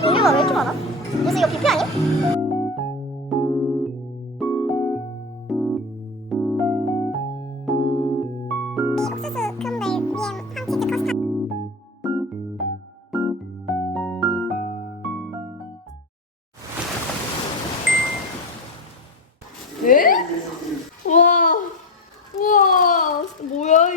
종류가 왜 이렇게 많아? 무슨 이거 뷔페? 옥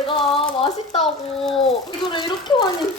내가 맛있다고 이거를 이렇게 많이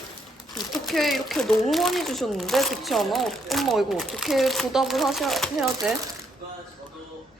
어떻게 이렇게 너무 많이 주셨는데 그렇지 않아? 엄마 이거 어떻게 보답을 하셔야 해야 돼?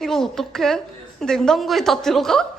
이건 어떻게? 냉장고에 다 들어가?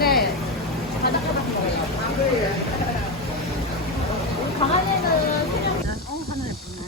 네. 강한에는 수령. 어 하늘 예쁘네.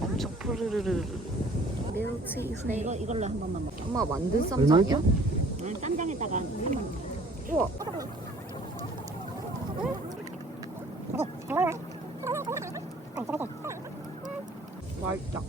엄청 푸르르르. 밀치즈. 네 이거 이걸로 한 번만 먹자. 엄마 만든 쌈장이야? 응, 쌈장에다가 한 번 우와. 맛있다.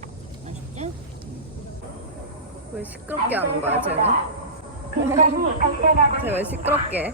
맛있지? 왜 시끄럽게 하는 거야, 쟤는? 쟤왜 시끄럽게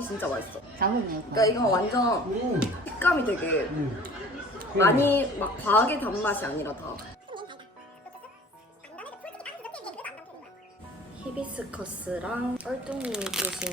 해? 단호박이 진짜 맛있어. 장은 그러니까 이건 완전 식감이 되게 많이 막 과하게 단 맛이 아니라 다. 히비스커스랑 뻘뚱님이 주신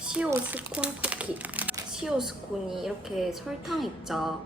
시오 스콘 쿠키. 시오 스콘이 이렇게 설탕 입자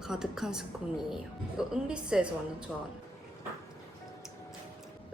가득한 스콘이에요. 이거 은비스에서 완전 좋아하는.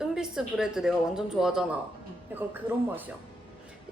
은비스 브레드 내가 완전 좋아하잖아. 약간 그런 맛이야.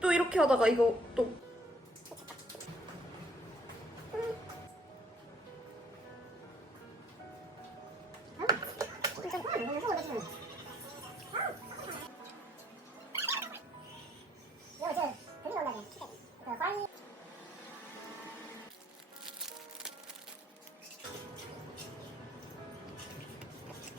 또 이렇게 하다가 이거 또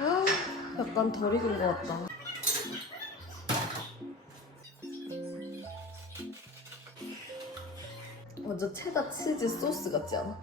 아, 약간 덜 익은 것 같다. 완전 체다 치즈 소스 같지 않아?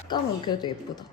식감은 그래도 예쁘다.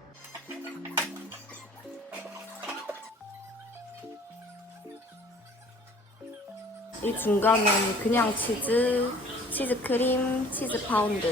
이 중간은 그냥 치즈, 치즈 크림, 치즈 파운드.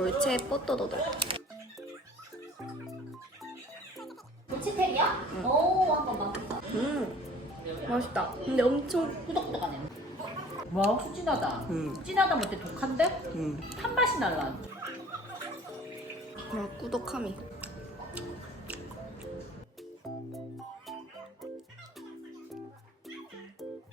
돌체 뽀또도도. 도 치텔이야? 오, 한번 맛보자. 음, 맛있다. 근데 엄청 꾸덕꾸덕하네. 와, 진하다. 음. 진하다 못해 독한데? 음. 한 맛이 날라. 와 꾸덕함이.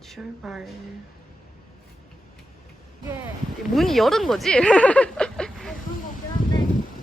출발. 문이 열은 거지?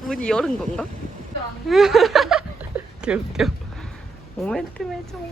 문이 열은 건가? 개웃겨. 모멘트 매종.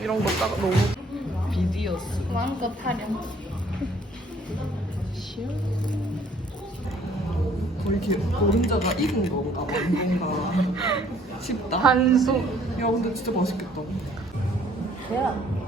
이런 거 따가 너무 비디오스. 마음껏. 거의 이렇게 노른자가 익은 건가 만 건가 싶다. 반숙. 야 근데 진짜 맛있겠다. 이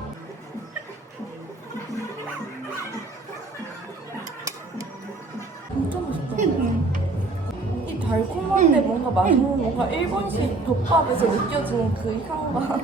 맛있는 뭔가 일본식 덮밥에서 느껴지는 그 향과.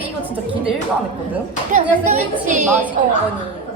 이거 진짜 기대 1도 안 했거든? 그냥 샌드위치. 맛있는 거니.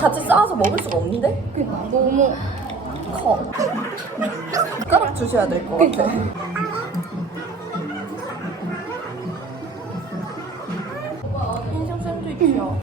같이 싸서 먹을 수가 없는데? 너무 커. 숟가락 주셔야 될 것 같아. 인생 샌드위치야.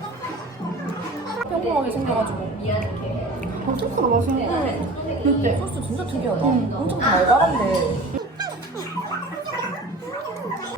평범하게 생겨가지고 어, 소스가 맛있는 거 응. 근데 소스 진짜 특이하다. 엄청 달달한데.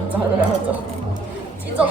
잘해야죠. 찢어.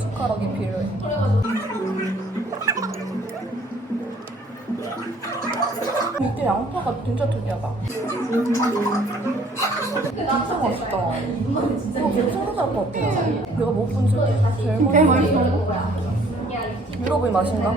숟가락이 필요해. 이게 양파가 진짜 특이하다. 진짜 맛있다. 이거 계속 생각할 것 같아. 내가 먹어본 중 제일 맛있어. 유럽의 맛인가?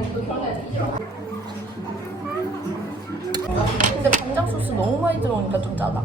근데 간장 소스 너무 많이 들어오니까 좀 짜다.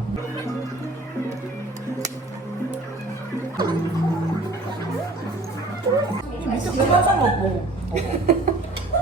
밑에 불가사만 먹어.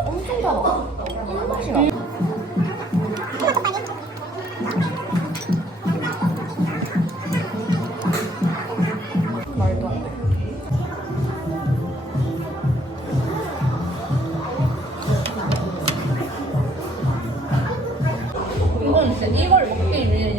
엄청 달아. 꿀맛이 나.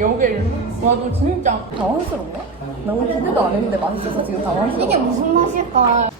여기를 와도 진짜 당황스럽네? 너무 기대도 안 했는데 맛있어서 지금 당황스러워. 이게 무슨 맛일까?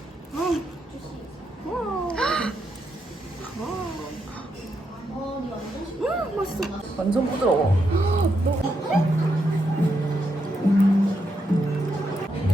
완전 부드러워.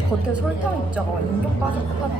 겉에 설탕 입자가 완전 빠삭빠삭.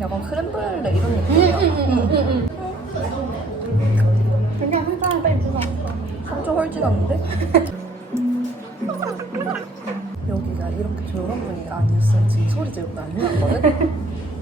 약간 크렘브렐레 이런 느낌이야. 그냥 한잔 빨리 주라. 삼초 헐진한데? 이렇게 조용한 분위기가 아니었으면 지금 소리 지르고 난리 났거든?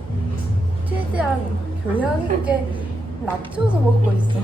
최대한 교양 있게 낮춰서 먹고 있어.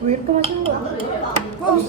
왜 이렇게 맛있는 거야? 어머.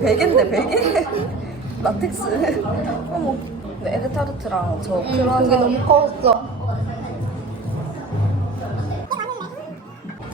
베개인데 베개? 라텍스. 어머. 근데 에그타르트랑 저 그게 너무 커졌어.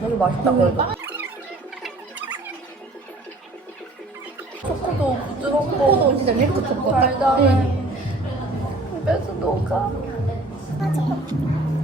여기 맛있다 그래도. 초코도 부드럽고 초코도 진짜 밀크 초코. 달달해. 입에서 녹아. 우유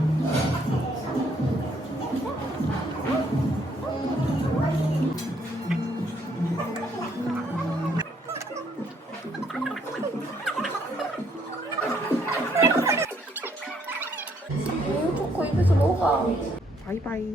바이바이.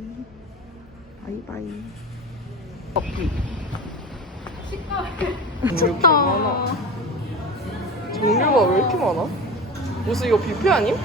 바이바이. 미쳤다. 종류가 왜 이렇게 많아? 무슨 이거 뷔페 아님?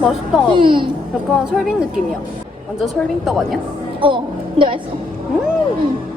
맛있다. 음. 약간 설빙 느낌이야. 완전 설빙떡 아니야? 어, 근데 맛있어.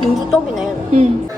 민주떡이네. 음.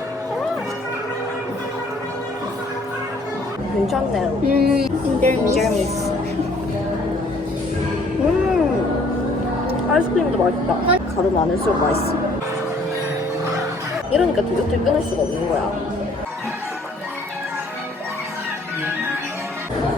괜찮네. 음, 인절미. 음, 아이스크림도 맛있다. 가루 많을수록 맛있어. 이러니까 디저트를 끊을 수가 없는 거야.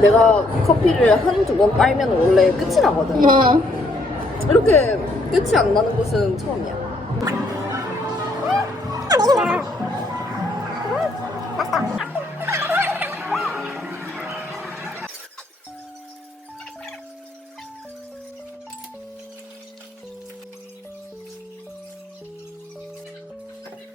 내가 커피를 한두 번 빨면 원래 끝이 나거든. 어. 이렇게 끝이 안 나는 곳은 처음이야.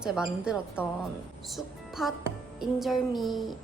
어제 만들었던 쑥팥 인절미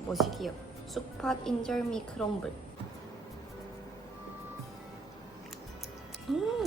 뭐시기요? 쑥팥 인절미 크럼블. 음.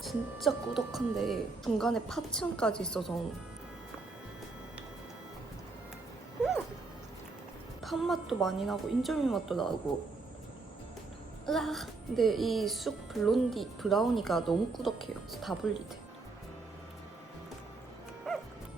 진짜 꾸덕한데 중간에 파층까지 있어서 음. 팥 맛도 많이 나고 인절미 맛도 나고 으아. 근데 이 쑥 블론디 브라우니가 너무 꾸덕해요. 그래서 다 분리돼.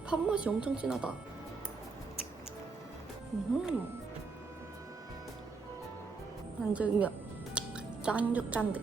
팥 맛이 엄청 진하다. 음. 완전 짠득짠득.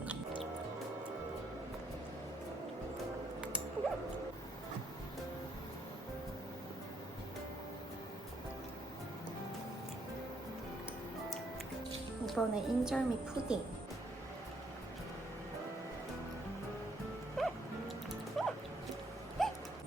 이번에 인절미 푸딩.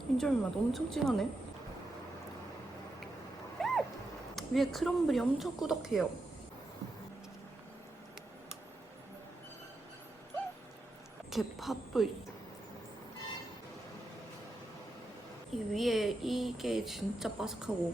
인절미 맛 엄청 진하네. 위에 크럼블이 엄청 꾸덕해요. 개팥도 있- 이 위에 이게 진짜 바삭하고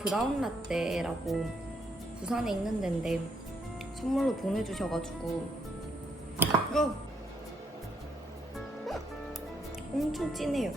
브라운 라떼라고 부산에 있는 데인데 선물로 보내주셔가지고 이거 엄청 진해요.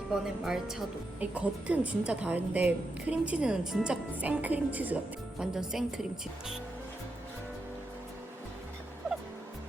이번엔 말차도. 이 겉은 진짜 다른데 크림치즈는 진짜 생 크림치즈 같아. 완전 생 크림치즈.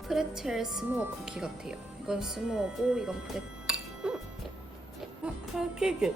프레첼 스모어 쿠키 같아요. 이건 스모어고 이건 프레. 음, 크림치즈.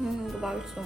음, 이거 맛있어.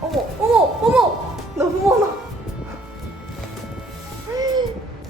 어머, 어머, 어머! 너무 많아.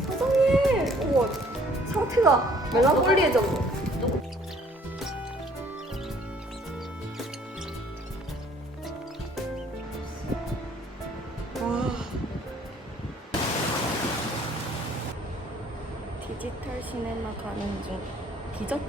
사장님! 어머, 상태가 멜랑콜리해졌네.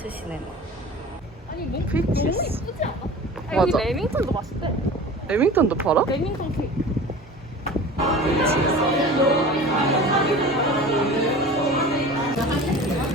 디저트 시네마. 아니 너무 너무 예쁘지 않아? 아니, 맞아. 여기 레밍턴도 맛있대. 레밍턴도 팔아? 레밍턴 케이크.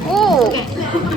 오!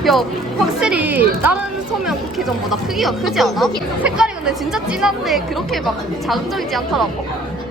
야, 확실히 다른 소면 쿠키전보다 크기가 크지 않아? 색깔이 근데 진짜 진한데 그렇게 막 자극적이지 않더라고.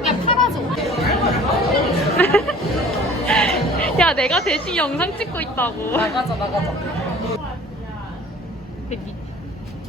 야 팔아줘. 야 내가 대신 영상 찍고 있다고. 나가자 나가자 백기.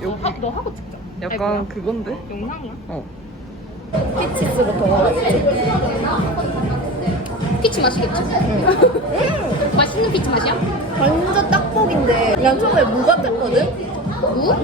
여기 아, 너 하고 찍자. 약간 그건데? 영상이야? 어 피치스부터. 피치 맛이겠지? 맛있는 피치 맛이야? 완전 딱복인데 난 처음에 무 같았거든? 무?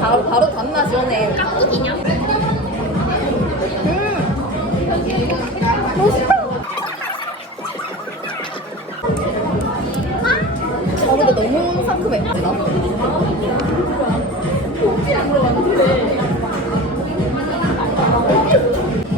바로 바로 단맛이 오네. 깍두기냐? 어, 나?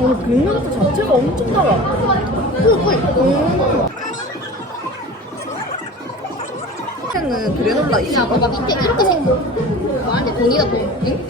어, 빅마트 자체가 엄청 달아. 꿀꿀. 음. 는 그래놀라 있어. 야, 봐봐, 밑에 이렇게 생겨. 뭐하는데 돈이다, 돈. 응?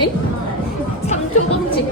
응? 3천 원치.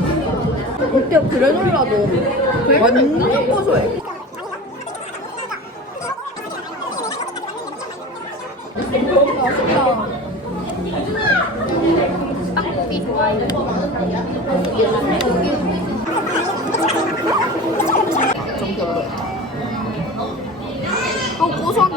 어때 그래놀라도 완전 고소해. 맛있다. 깍두기 좋아해. 정도로. 어, 고소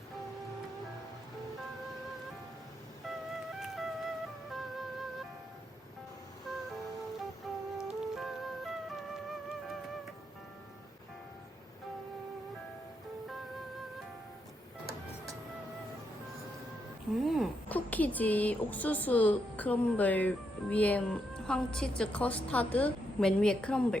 음, 쿠키지 옥수수 크럼블 위에 황치즈 커스타드 맨 위에 크럼블.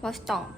맛있다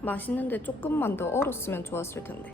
맛있는데 조금만 더 얼었으면 좋았을 텐데.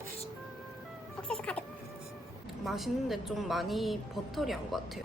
옥수수 가득 맛있는데 좀 많이 버터리한 것 같아요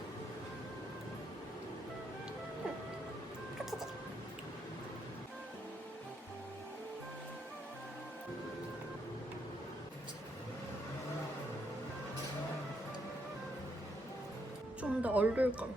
좀 더 얼릴걸.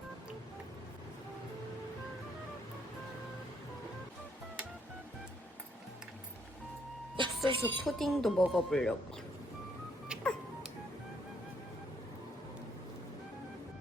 옥수수 푸딩도 먹어보려고.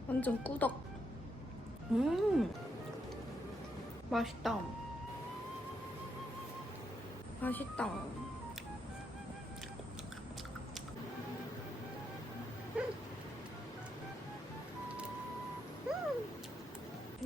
완전 꾸덕. 음 맛있다. 맛있다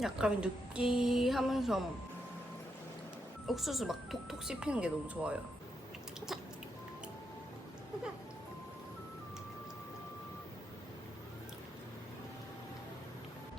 약간 느끼하면서 옥수수 막 톡톡 씹히는 게 너무 좋아요.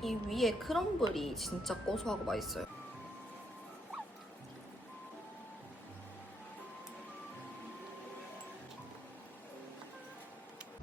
이 위에 크럼블이 진짜 고소하고 맛있어요.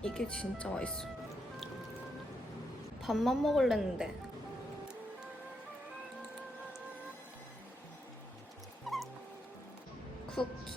이게 진짜 맛있어. 밥만 먹을랬는데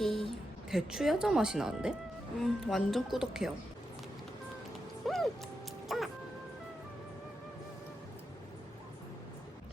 쿠키 대추 여자 맛이 나는데? 음 완전 꾸덕해요.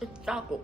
음 짜고.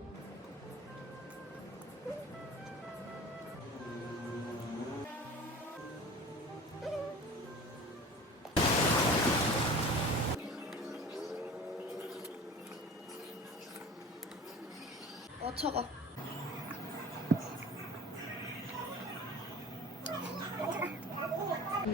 어 차가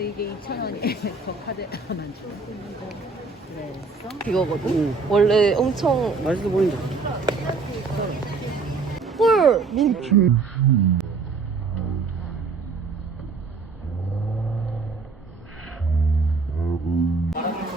근데 이게 2,000원이 저 카드 만 줘. 그랬어? 이거거든? 원래 엄청 맛있어 보인다. 헐 민트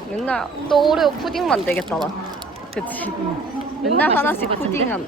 맨날 또 오레오 푸딩 만들겠다 나. 그치? 맨날 하나씩 푸딩 한.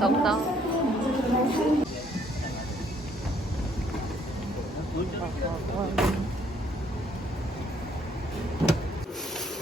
적다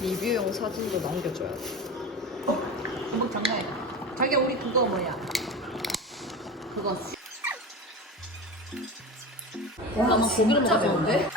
리뷰용 사진도 남겨줘야 돼뭐 장난해. 자기야 우리 그거 뭐야? 그거 와 진짜 좋은데?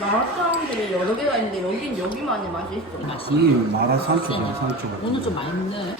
마라탕들이 여러 개가 있는데 여긴 여기만이 맛이 있어 이 마라 산초네 산초. 오늘 좀 많이 먹네.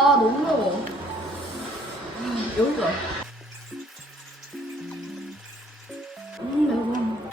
아 너무 매워. 음, 여기가. 음 매워.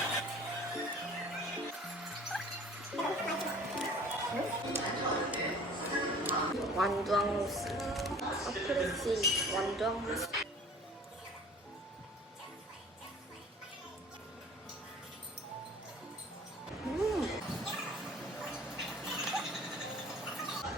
완두항무스 아프리시 완두항무스 음.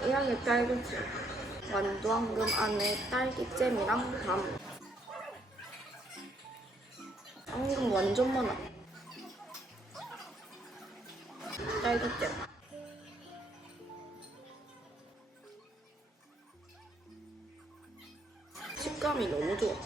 이양이 짧은지 완두황금 안에 딸기잼이랑 밤. 황금 완전 많아. 딸기잼. 식감이 너무 좋아.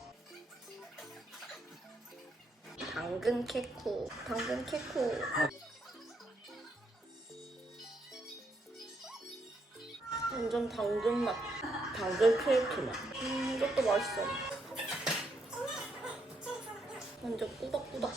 당근 케코. 당근 케코. 완전 당근 맛. 당근 케이크 맛. 음, 이것도 맛있어. 완전 꾸덕꾸덕.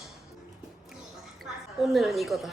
오늘은 이거다.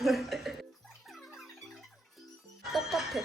똑같아.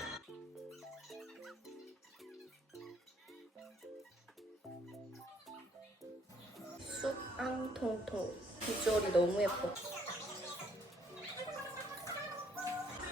쑥앙통통. 비주얼이 너무 예뻐.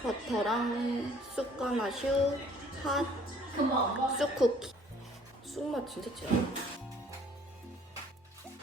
버터랑 쑥가나슈, 팥, 쑥쿠키. 쑥맛 진짜 진해.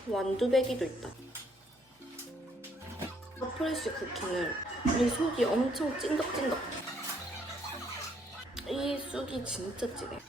완두배기도 있다. 프레쉬 쿠키는 이 속이 엄청 찐덕찐덕해. 이 쑥이 진짜 진해.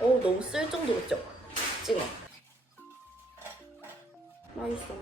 어우 너무 쓸 정도로 쪄. 찐해. 맛있어.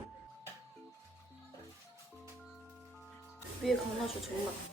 위에 가나슈 정말.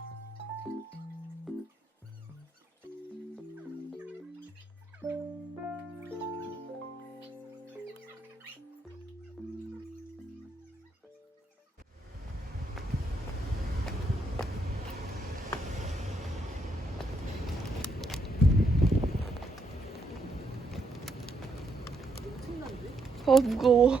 아 무거워.